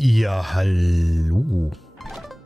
Ja, hallo.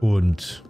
Und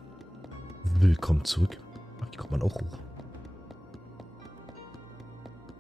willkommen zurück. Ach, hier kommt man auch hoch.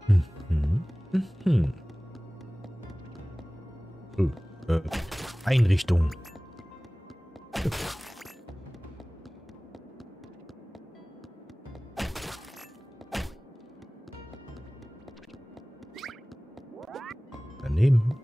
Mhm. Mhm. Oh, äh, Einrichtung. Daneben.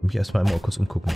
Mich erstmal einmal kurz umgucken.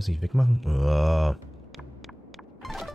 Das nicht wegmachen?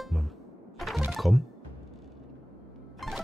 Mann. Komm.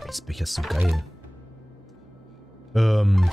Eisbecher ist so geil. Ähm.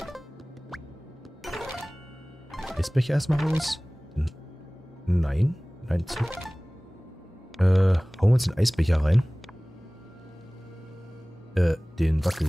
Eisbecher erstmal raus? Nein. Nein, zu. Äh, hauen wir uns den Eisbecher rein. Äh, den Wackel.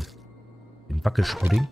Den Wackelschpudding.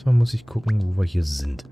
Erstmal muss ich gucken, wo wir hier sind.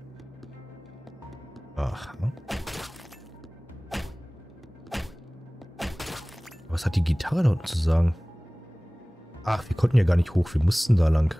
Aha. Was hat die Gitarre da unten zu sagen? Ach, wir konnten ja gar nicht hoch. Wir mussten da lang.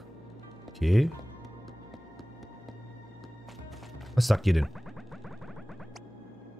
Okay. Was sagt ihr denn?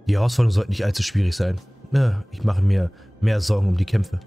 Die Herausforderung sollte nicht allzu schwierig sein. Ja, ich mache mir mehr Sorgen um die Kämpfe.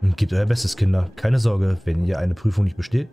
Und gebt euer Bestes, Kinder. Keine Sorge, wenn ihr eine Prüfung nicht besteht,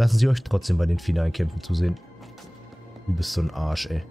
lassen sie euch trotzdem bei den finalen Kämpfen zusehen. Du bist so ein Arsch, ey.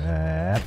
Äh.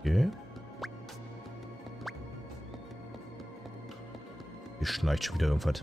Okay. Hier schon wieder irgendwas.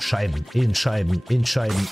Scheiben, in Scheiben, in Scheiben.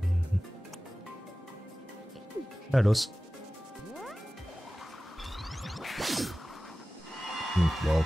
Mhm. Na los. Hm, wow.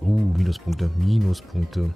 Uh, Minuspunkte, Minuspunkte.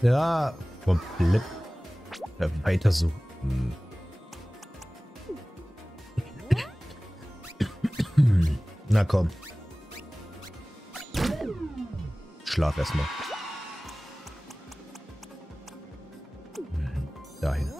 Ja, komplett. Ja, weiter so. Hm. Na komm. Schlaf erstmal. Dahin.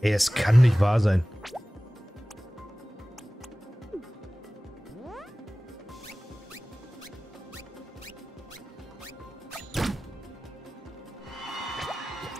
Ey, es kann nicht wahr sein.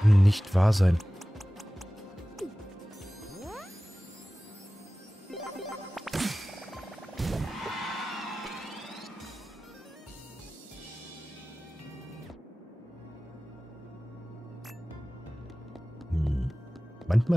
Nicht wahr sein.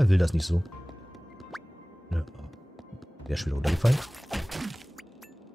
Manchmal will das nicht so. Ja. Der ist schon wieder runtergefallen.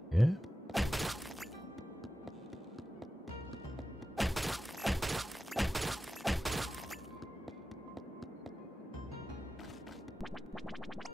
Okay.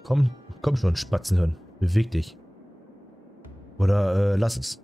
Komm, komm schon, Spatzenhirn. Beweg dich. Oder äh, lass es.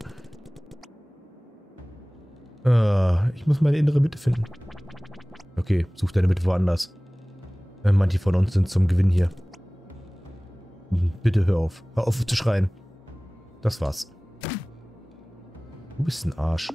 Äh, ich muss meine innere Mitte finden. Okay, such deine Mitte woanders. Äh, manche von uns sind zum Gewinn hier. Hm, Bitte hör auf. Hör auf zu schreien. Das war's. Du bist ein Arsch.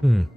Hm.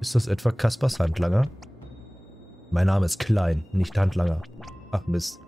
Ist das etwa Kaspers Handlanger? Mein Name ist Klein, nicht Handlanger. Ach Mist.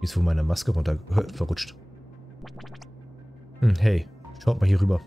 Wie ist wohl meine Maske runter äh, verrutscht? Hm, hey, schaut mal hier rüber.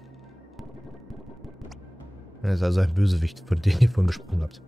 Das ist also ein Bösewicht, von dem ihr vorhin gesprochen habt.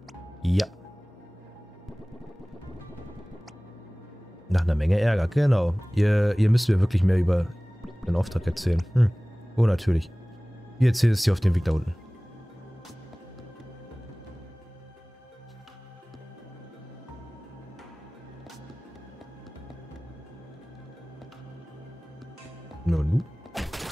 Ja. nach einer Menge Ärger. Genau. Ihr, ihr müsst mir wirklich mehr über den Auftrag erzählen. Hm. Oh, natürlich. Ihr erzählt es dir auf dem Weg da unten. No, nu.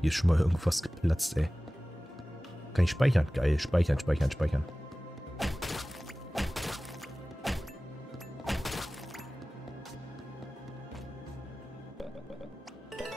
Hier ist schon mal irgendwas geplatzt, ey. Kann ich speichern? Geil. Speichern, speichern, speichern.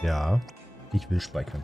Ja, ich will speichern.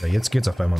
Ja, jetzt geht's auf einmal.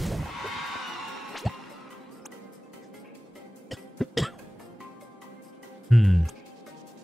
Hm.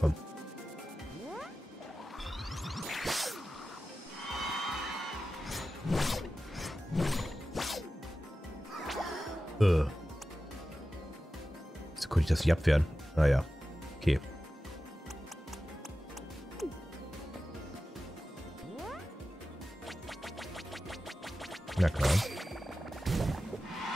Komm. Äh. Konnte ich das nicht abwehren?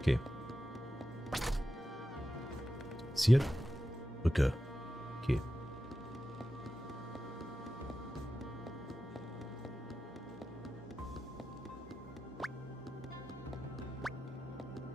Okay. Ziert. Brücke. Okay.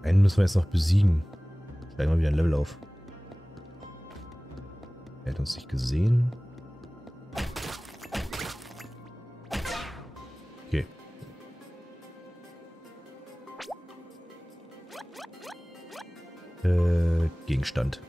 Einen müssen wir jetzt noch besiegen. Steigen wir wieder ein Level auf. Er hat uns nicht gesehen. Gegenstand.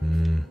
Hm.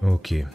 Okay.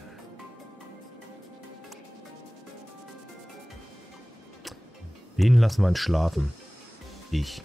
Den lassen wir schlafen. Ich.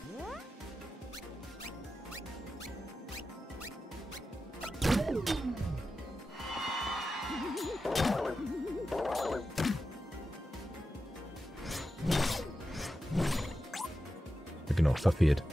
Verfehlt.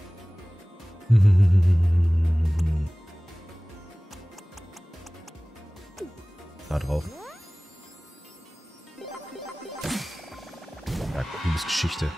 da drauf. Ja, Liebesgeschichte.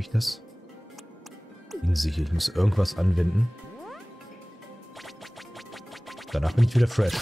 Hab ich das? Bin sicher, ich muss irgendwas anwenden. Danach bin ich wieder fresh.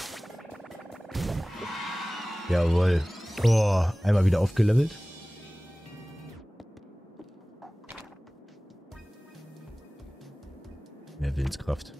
Jawohl. Oh, einmal wieder aufgelevelt. Mehr Willenskraft.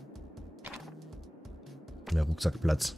Mehr Rucksackplatz.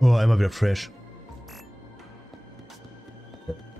Oh, einmal wieder fresh.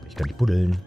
Ich kann nicht buddeln.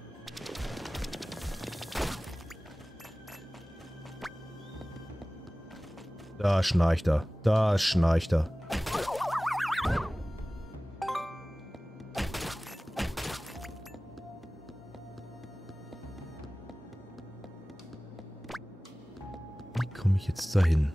Da schnarcht er. Da schnarcht er. Wie komme ich jetzt dahin?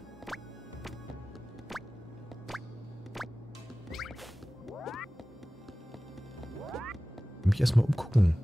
Mich erstmal umgucken.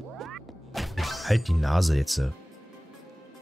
Halt die Nase jetzt. äh.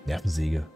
Nervensäge.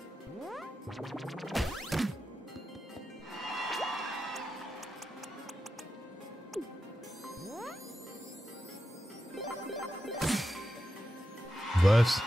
Was?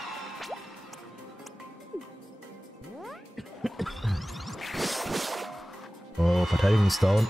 Oh, Verteidigung ist down.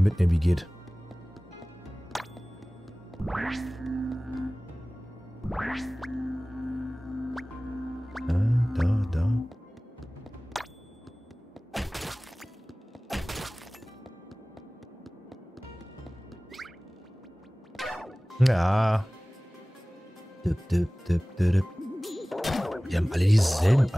Mitnehmen wie geht.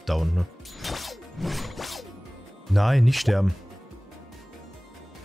Halb down, ne? Nein, nicht sterben.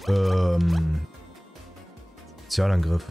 Ähm. Spezialangriff.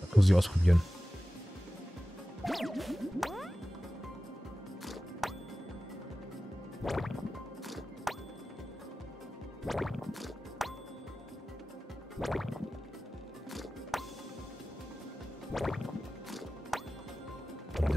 Das muss ich ausprobieren.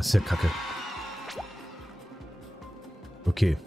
Ist ja kacke. Okay.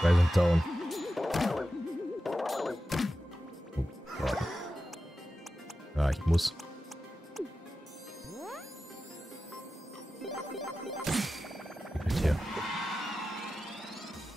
Zwei sind down. Oh. Ja, ich muss. Mit her.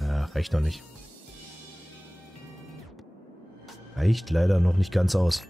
Ja, reicht noch nicht. Reicht leider noch nicht ganz aus.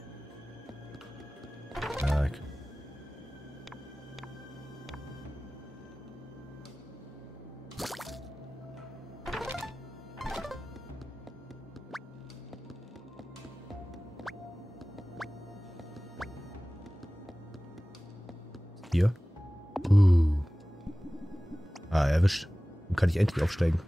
Aufsteigen.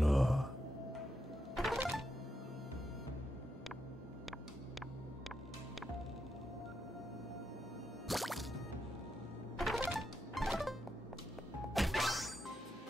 Oh.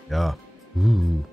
Ja. Uh.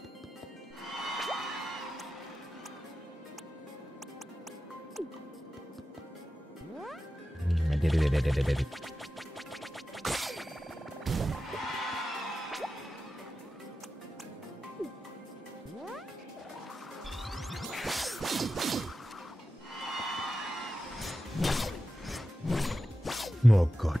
Oh Gott.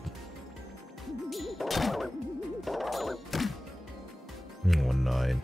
Oh nein.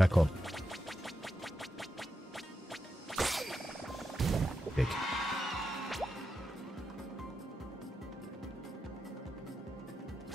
Na komm. Weg.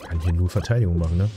Kann hier nur Verteidigung machen, ne?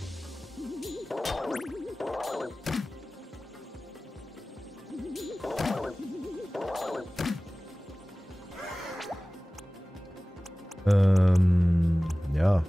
Ähm, ja.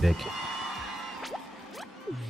Weg.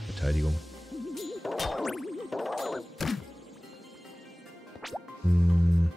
Verteidigung. Hm.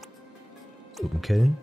Suppenkellen.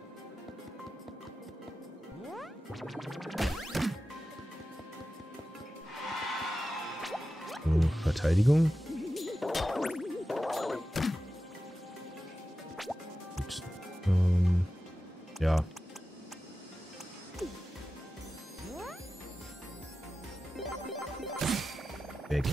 Weg.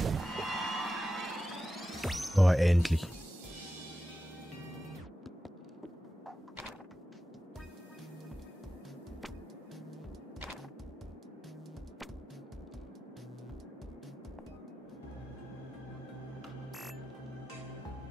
Oh, endlich.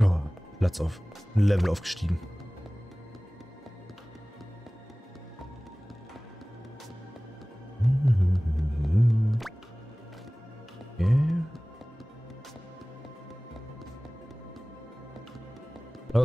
Oh, Platz auf. Level aufgestiegen.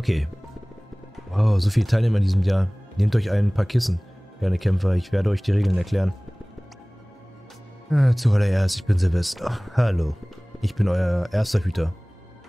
Okay. Wow, so viele Teilnehmer in diesem Jahr. Nehmt euch ein paar Kissen, kleine Kämpfer. Ich werde euch die Regeln erklären. Äh, zuallererst, ich bin Silvester. Hallo. Ich bin euer erster Hüter.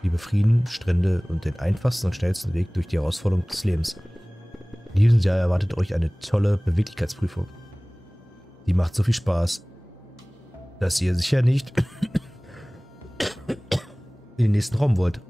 Liebe Frieden, Strände und den einfachsten und schnellsten Weg durch die Herausforderung des Lebens. In diesem Jahr erwartet euch eine tolle Beweglichkeitsprüfung. Die macht so viel Spaß, dass ihr sicher nicht in den nächsten Raum wollt.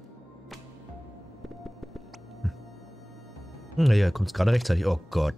Naja, hm, kommt es gerade rechtzeitig. Oh Gott.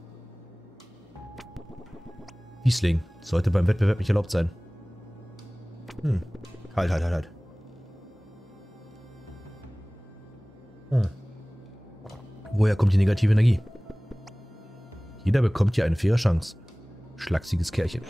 Wiesling. Sollte beim Wettbewerb nicht erlaubt sein. Hm. Halt, halt, halt, halt. Hm. Woher kommt die negative Energie? Jeder bekommt hier eine faire Chance. Schlachsiges Kerlchen.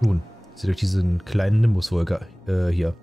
Nun, seht euch diesen kleinen Nimbuswolke äh, hier.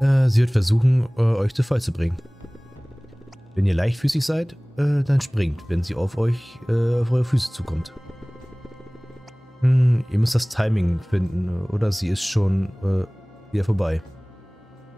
Äh, sie wird versuchen, äh, euch zu Fall zu bringen. Wenn ihr leichtfüßig seid, äh, dann springt, wenn sie auf euch, äh, auf eure Füße zukommt. Hm, ihr müsst das Timing finden, oder sie ist schon äh, wieder vorbei.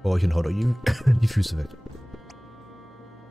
Bei euch und haut euch die Füße weg.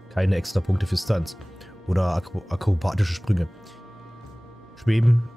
Keine extra Punkte für Stunts oder akro akrobatische Sprünge. Schweben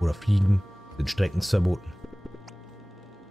oder Fliegen sind streckens verboten.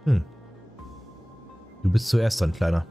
Hm. Du bist zuerst dran, Kleiner.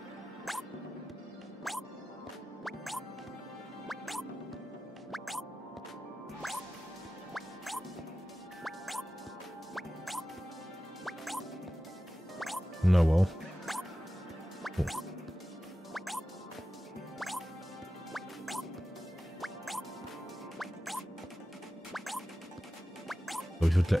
So, ich würde.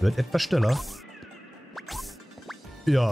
Wird etwas schneller. Ja.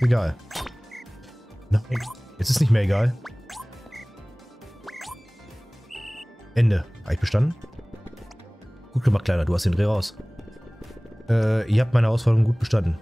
Egal. Nein. Jetzt ist nicht mehr egal. Ende. Habe ich bestanden? Gut gemacht, Kleiner. Du hast den Dreh raus. Äh, ihr habt meine Herausforderung gut bestanden.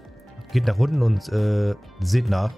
Geht nach unten und äh, seht nach,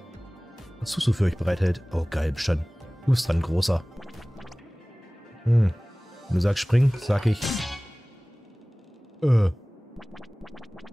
was Susu für euch bereithält. Oh, geil, bestanden. Du bist dran, Großer. Hm. Wenn du sagst springen, sag ich... Äh.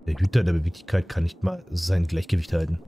Der Hüter der Beweglichkeit kann nicht mal sein Gleichgewicht halten.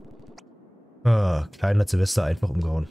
Ah, kleiner Silvester einfach umgehauen.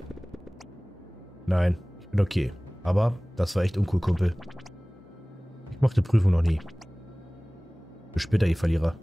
Nein, ich bin okay. Aber das war echt uncool, Kumpel. Ich mochte Prüfung noch nie. Bis später, ihr Verlierer.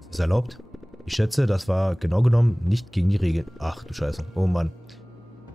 Ist das erlaubt? Ich schätze, das war genau genommen nicht gegen die Regeln. Ach du Scheiße. Oh Mann.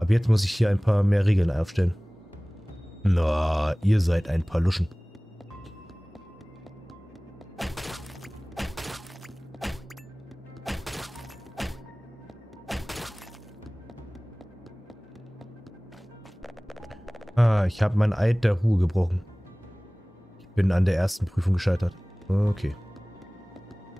Ab jetzt muss ich hier ein paar mehr Regeln aufstellen. Na, ihr seid ein paar Luschen. Ah, ich habe mein Eid der Ruhe gebrochen. Ich bin an der ersten Prüfung gescheitert. Okay.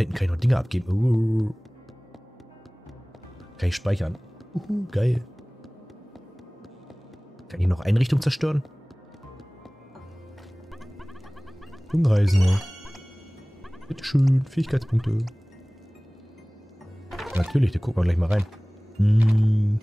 Hinten kann ich noch Dinge abgeben. Uh. Kann ich speichern. Uh, geil. Kann ich noch Einrichtungen zerstören? Umreisende. Bitteschön, Fähigkeitspunkte. Natürlich, da gucken wir gleich mal rein. Hm.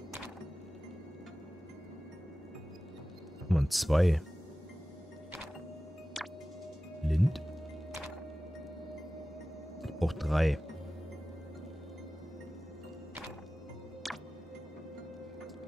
Man, zwei. Lind. Brauche drei.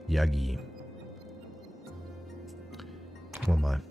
Yagi. Gucken wir mal.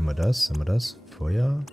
Hier mal das, haben wir das. Feuer.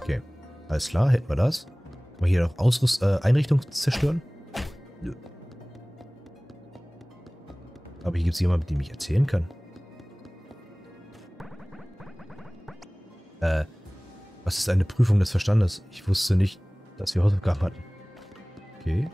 Okay. Alles klar, hätten wir das. Man hier noch Ausrüst äh, Einrichtung zerstören? Aber hier gibt es jemanden, mit dem ich erzählen kann. Äh. Was ist eine Prüfung des Verstandes? Ich wusste nicht, dass wir Hausaufgaben hatten. Okay.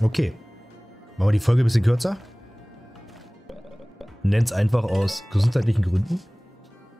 Okay. Machen wir die Folge ein bisschen kürzer. Nennt es einfach aus gesundheitlichen Gründen.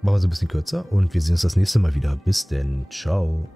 Machen wir sie ein bisschen kürzer und wir sehen uns das nächste Mal wieder. Bis denn. Ciao.